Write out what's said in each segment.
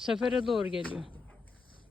Sefere doğru geliyor.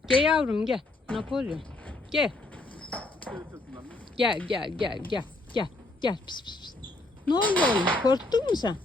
Gel yavrum gel. Napolyon. Gel. Gel gel gel gel gel gel. Pis, pis, pis. Ne oldu oğlum? Korktun mu sen?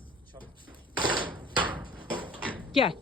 Gel.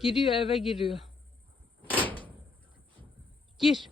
Giriyor eve giriyor. Gir.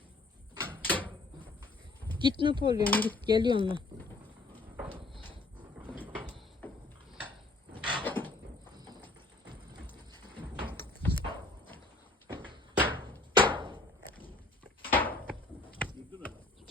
Git Napolyon git geliyorum ben.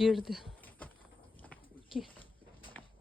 Girdi. Gir.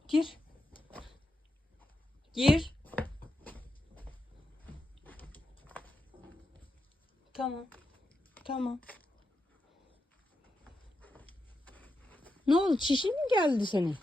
Gir. Gir. Tamam. Tamam. Ne oldu? Çişin mi geldi senin?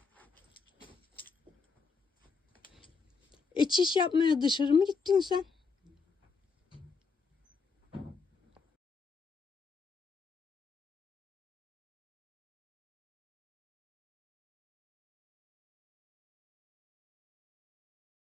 E çiş yapmaya dışarı mı gittin sen?